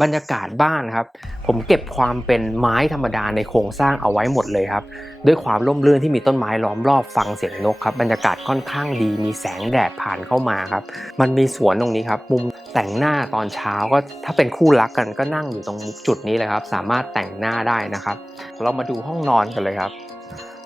บรรยากาศบ้านครับ ผมเก็บความเป็นไม้ธรรมดาในโครงสร้างเอาไว้หมดเลยครับ ด้วยความร่มรื่นที่มีต้นไม้ล้อมรอบฟังเสียงนกครับบรรยากาศค่อนข้างดี มีแสงแดดผ่านเข้ามาครับ มันมีสวนตรงนี้ครับ มุมแต่งหน้าตอนเช้าก็ถ้าเป็นคู่รักกันก็นั่งอยู่ตรงจุดนี้เลยครับ สามารถแต่งหน้าได้นะครับ เรามาดูห้องนอนกันเลยครับ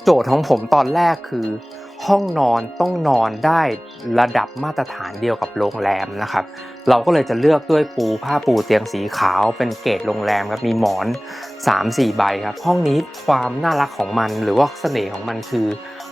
โจทย์ของผมตอนแรกคือ ห้องนอนต้องนอนได้ระดับมาตรฐานเดียวกับโรงแรมนะครับ เราก็เลยจะเลือกด้วยปูผ้าปูเตียงสีขาวเป็นเกรดโรงแรมครับมีหมอน 3-4 ใบครับ ห้องนี้ความน่ารักของมันหรือว่าเสน่ห์ของมันคือ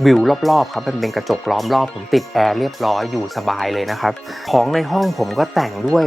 วิวรอบๆครับมันเป็นกระจกล้อมรอบผมติดแอร์เรียบร้อยอยู่สบายเลยนะครับ ของในห้องผมก็แต่งด้วย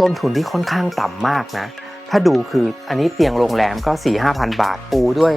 ต้นทุนที่ค่อนข้างต่ำมากนะ ถ้าดูคืออันนี้เตียงโรงแรมก็4-5,000บาทปูด้วย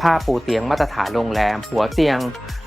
ผ้าปูเตียงมาตรฐานโรงแรม หัวเตียง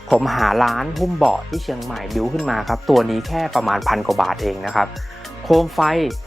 ผมหาร้านหุ้มเบาะที่เชียงใหม่บิวขึ้นมาครับ ตัวนี้แค่ประมาณพันกว่าบาทเองนะครับ โคมไฟ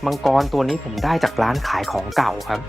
มังกรตัวนี้ผมได้จากร้านขายของเก่าครับ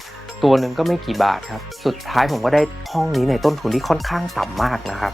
ตัวหนึ่งก็ไม่กี่บาทครับ สุดท้ายผมก็ได้ห้องนี้ในต้นทุนที่ค่อนข้างต่ำมากนะครับ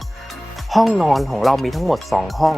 ห้องนอนของเรามีทั้งหมด 2 ห้อง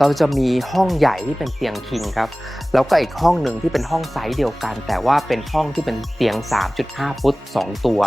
เราจะมีห้องใหญ่ที่เป็นเตียงคิงครับ แล้วก็อีกห้องหนึ่งที่เป็นห้องไซส์เดียวกัน แต่ว่าเป็นห้องที่เป็นเตียง 3.5 ฟุต 2 ตัว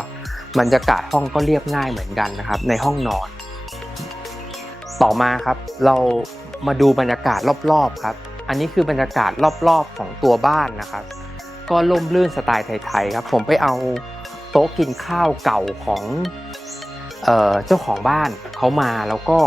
บรรยากาศห้องก็เรียบง่ายเหมือนกันนะครับในห้องนอน ต่อมาครับเรามาดูบรรยากาศรอบๆครับ อันนี้คือบรรยากาศรอบๆของตัวบ้านนะครับ ก็ล่มลื่นสไตล์ไทยๆครับ ผมไปเอาโต๊ะกินข้าวเก่าของเออเจ้าของบ้านเขามาแล้วก็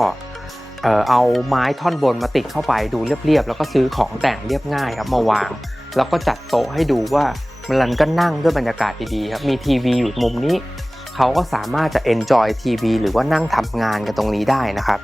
เออเอาไม้ท่อนบนมาติดเข้าไปดูเรียบๆแล้วก็ซื้อของแต่งเรียบง่ายครับมาวาง แล้วก็จัดโต๊ะให้ดูว่ามันก็นั่งด้วยบรรยากาศดีๆครับมีทีวีอยู่มุมนี้ เขาก็สามารถจะ enjoy ทีวีหรือว่านั่งทำงานกันตรงนี้ได้นะครับ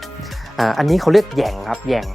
อันนี้เขาเรียกแย่งครับแย่ง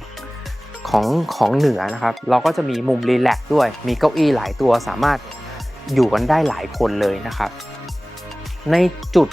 ของของเหนือนะครับ เราก็จะมีมุมรีแลกซ์ด้วย มีเก้าอี้หลายตัวสามารถอยู่กันได้หลายคนเลยนะครับ ในจุด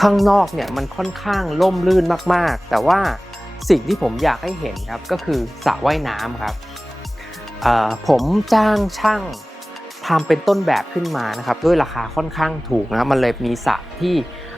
ข้างนอกเนี่ยมันค่อนข้างล่มลื่นมากๆ แต่ว่าสิ่งที่ผมอยากให้เห็นครับก็คือสระว่ายน้ำครับผมจ้างช่าง ทำเป็นต้นแบบขึ้นมานะครับด้วยราคาค่อนข้างถูกนะมันเลยมีสระที่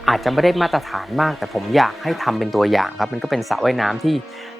อาจจะไม่ได้มาตรฐานมาก แต่ผมอยากให้ทำเป็นตัวอย่างครับ มันก็เป็นสระว่ายน้ำที่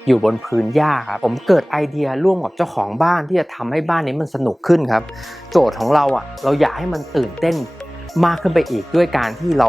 อยู่บนพื้นหญ้าครับผมเกิดไอเดียร่วมกับเจ้าของบ้านที่จะทำให้บ้านนี้มันสนุกขึ้นครับ โจทย์ของเราอะเราอยากให้มันตื่นเต้นมากขึ้นไปอีกด้วยการที่เรา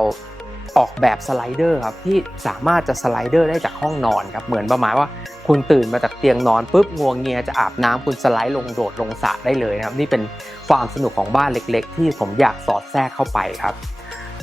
ออกแบบสไลเดอร์ครับที่สามารถจะสไลเดอร์ได้จากห้องนอนครับเหมือนประมาณว่าคุณตื่นมาจากเตียงนอนปุ๊บงวงเงียจะอาบน้ำคุณสไลด์ลงโดดลงสระได้เลยนะครับนี่เป็นความสนุกของบ้านเล็ก ๆ ที่ผมอยากสอดแทรกเข้าไปครับ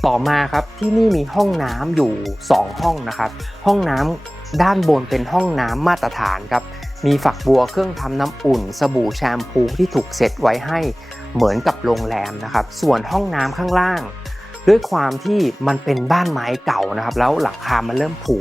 ต่อมาครับที่นี่มีห้องน้ำอยู่ 2 ห้องนะครับ ห้องน้ำด้านบนเป็นห้องน้ำมาตรฐานครับมีฝักบัวเครื่องทำน้ำอุ่น สบู่แชมพูที่ถูกเซตไว้ให้เหมือนกับโรงแรมนะครับ ส่วนห้องน้ำข้างล่าง ด้วยความที่มันเป็นบ้านไม้เก่านะครับ แล้วหลังคามันเริ่มผุ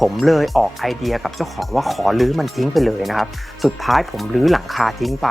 ผมเลยออกไอเดียกับเจ้าของว่าขอรื้อมันทิ้งไปเลยนะครับ สุดท้ายผมรื้อหลังคาทิ้งไป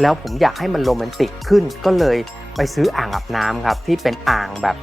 แล้วผมอยากให้มันโรแมนติกขึ้น ก็เลยไปซื้ออ่างอาบน้ำครับที่เป็นอ่างแบบ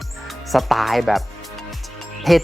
สไตล์แบบ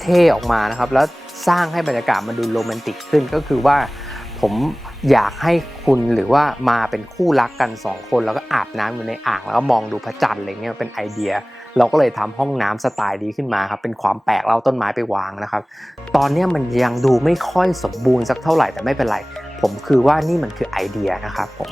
เท่ๆออกมานะครับ แล้วสร้างให้บรรยากาศมันดูโรแมนติกขึ้นก็คือว่าผมอยากให้คุณหรือว่ามาเป็นคู่รักกันสองคนแล้วก็อาบน้ำอยู่ในอ่างแล้วก็มองดูพระจันทร์อะไรเงี้ยเป็นไอเดีย เราก็เลยทำห้องน้ำสไตล์นี้ขึ้นมาครับเป็นความแปลกเราต้นไม้ไปวางนะครับ ตอนนี้มันยังดูไม่ค่อยสมบูรณ์สักเท่าไหร่แต่ไม่เป็นไร ผมคือว่านี่มันคือไอเดียนะครับผม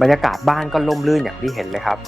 บรรยากาศบ้านก็ล่มลื่นอย่างที่เห็นเลยครับ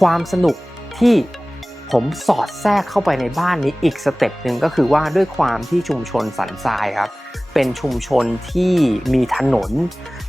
ความสนุกที่ผมสอดแทรกเข้าไปในบ้านนี้อีกสเต็ปหนึ่งก็คือว่าด้วยความที่ชุมชนสันทรายครับเป็นชุมชนที่มีถนน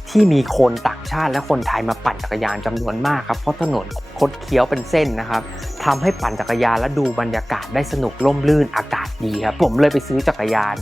ที่มีคนต่างชาติและคนไทยมาปั่นจักรยานจำนวนมากครับเพราะถนนคดเคี้ยวเป็นเส้นนะครับทำให้ปั่นจักรยานและดูบรรยากาศได้สนุกร่มรื่นอากาศดีครับผมเลยไปซื้อจักรยาน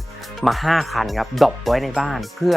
มา 5 คันครับดรอปไว้ในบ้าน เพื่อ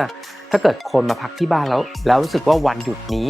ถ้าเกิดคนมาพักที่บ้านแล้ว แล้วรู้สึกว่าวันหยุดนี้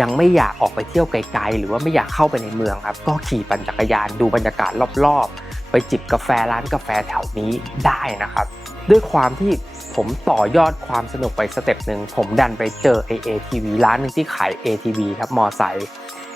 ยังไม่อยากออกไปเที่ยวไกลๆ หรือว่าไม่อยากเข้าไปในเมืองครับ ก็ขี่ปั่นจักรยานดูบรรยากาศรอบๆ ไปจิบกาแฟร้านกาแฟแถวนี้ได้นะครับ ด้วยความที่ผมต่อยอดความสนุกไปสเต็ปหนึ่งผมดันไปเจอ AATV ร้านหนึ่งที่ขาย ATV ครับมอไซค์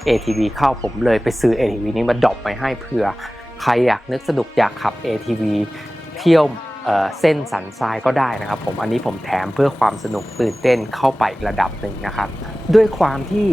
ATV เข้าผมเลยไปซื้อ ATV นี้มาดรอปไปให้เผื่อ ใครอยากนึกสนุกอยากขับ ATV เที่ยวเเส้นสันทรายก็ได้นะครับผมอันนี้ผมแถมเพื่อความสนุกตื่นเต้นเข้าไปอีกระดับหนึ่งนะครับ ด้วยความที่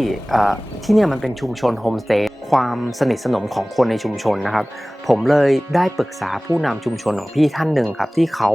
ที่นี่มันเป็นชุมชนโฮมสเตย์ ความสนิทสนมของคนในชุมชนนะครับ ผมเลยได้ปรึกษาผู้นำชุมชนของพี่ท่านหนึ่งครับ ที่เขา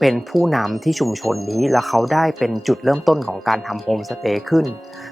เป็นผู้นำที่ชุมชนนี้ แล้วเขาได้เป็นจุดเริ่มต้นของการทำโฮมสเตย์ขึ้น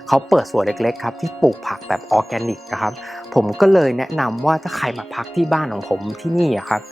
เขาเปิดสวนเล็กๆครับที่ปลูกผักแบบออร์แกนิกนะครับ ผมก็เลยแนะนำว่าถ้าใครมาพักที่บ้านของผมที่นี่ครับ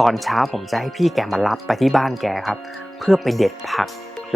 ตอนเช้าผมจะให้พี่แกมารับไปที่บ้านแกครับ เพื่อไปเด็ดผัก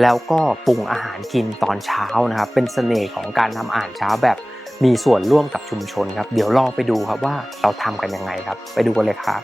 แล้วก็ปรุงอาหารกินตอนเช้านะครับ เป็นเสน่ห์ของการทำอาหารเช้าแบบ มีส่วนร่วมกับชุมชนครับ เดี๋ยวลองไปดูครับว่าเราทำกันยังไงครับ ไปดูกันเลยครับ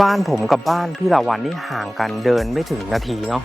บ้านผมกับบ้านพี่ละวันนี่ห่างกันเดินไม่ถึงนาทีเนาะ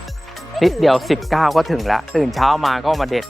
นิดเดียว 19 ก็ถึงแล้วตื่นเช้ามาก็มาเด็ด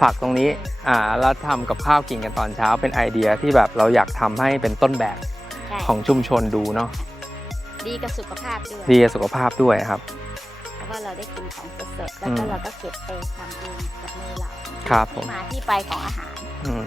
ผักตรงนี้อ่าแล้วทำกับข้าวกินกันตอนเช้าเป็นไอเดียที่แบบเราอยากทำให้เป็นต้นแบบใช่ของชุมชนดูเนาะดีกับสุขภาพด้วยดีกับสุขภาพด้วยครับเพราะ ว่าเราได้กินของสดๆแล้วอืก็มเราก็เก็บไปทำเองกับมือเราครับผมที่มาที่ไปของอาหาร อืม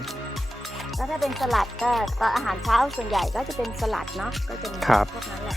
แล้วถ้าเป็นสลัดก็ก็อาหารเช้าส่วนใหญ่ก็จะเป็นสลัดเนาะก็จะมีครับ พวกนั้นแหละ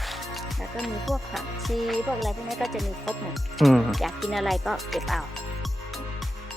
แล้วก็มีพวกผักชีพวกอะไรพวกนี้ก็จะมีครบหมดอืม อยากกินอะไรก็เก็บเอา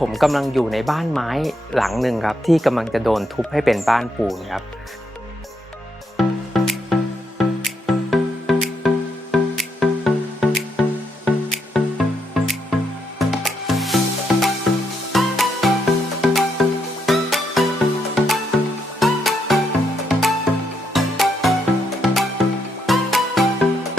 ผมกำลังอยู่ในบ้านไม้หลังหนึ่งครับ ที่กำลังจะโดนทุบให้เป็นบ้านปูนครับ